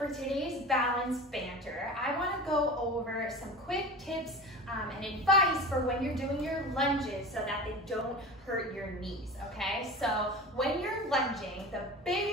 for today's balance banter, I want to go over some quick tips um, and advice for when you're doing your lunges so that they don't hurt your knees, okay? So when you're lunging, the thing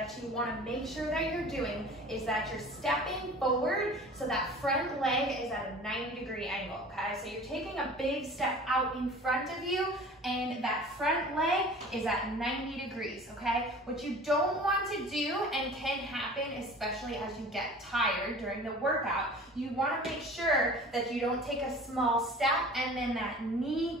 that you want to make sure that you're doing is that you're stepping forward so that front leg is at a 90 degree angle, okay? So you're taking a big step out in front of you and that front leg is at 90 degrees, okay? What you don't want to do and can happen, especially as you get tired during the workout, you wanna make sure that you don't take a small step and then that knee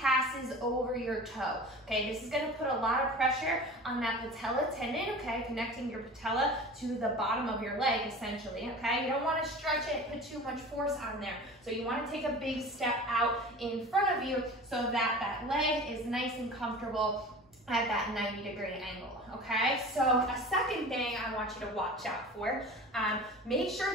passes over your toe, okay? This is gonna put a lot of pressure on that patella tendon, okay? Your patella to the bottom of your leg, essentially, okay? You don't wanna stretch it, put too much force on there. So you wanna take a big step out in front of you so that that leg is nice and comfortable at that 90 degree angle, okay? So a second thing I want you to watch out for, um, make sure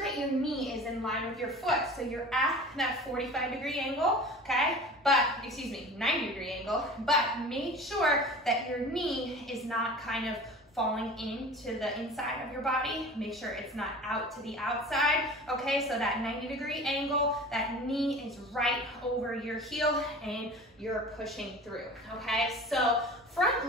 that your knee is in line with your foot. So you're at that 45 degree angle, okay? But, excuse me, 90 degree angle, but make sure that your knee is not kind of falling into the inside of your body. Make sure it's not out to the outside, okay? So that 90 degree angle, that knee is right over your heel and you're pushing through, okay? So front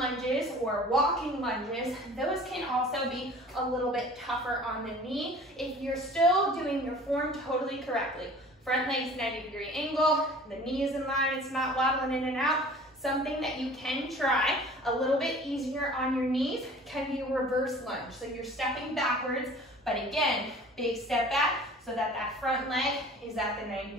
lunges or walking lunges, those can also be a little bit tougher on the knee if you're still doing your form totally correctly. Front leg's 90 degree angle, the knee is in line, it's not wobbling in and out, Something that you can try a little bit easier on your knees can be a reverse lunge. So you're stepping backwards, but again, big step back so that that front leg is at the 90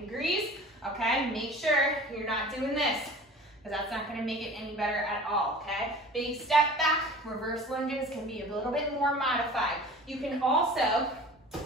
degrees. Okay, make sure you're not doing this because that's not gonna make it any better at all, okay? Big step back, reverse lunges can be a little bit more modified. You can also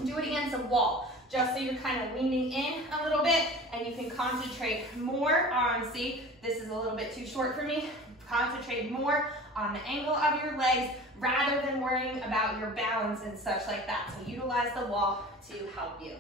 do it against a wall just so you're kind of leaning in a little bit and you can concentrate more on, see, this is a little bit too short for me. Concentrate more on the angle of your legs rather than worrying about your balance and such like that. So utilize the wall to help you.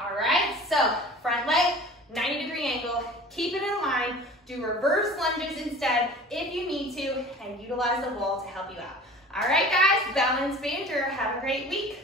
All right, so front leg, 90 degree angle, keep it in line, do reverse lunges instead if you need to, and utilize the wall to help you out. All right, guys, balance banter. Have a great week.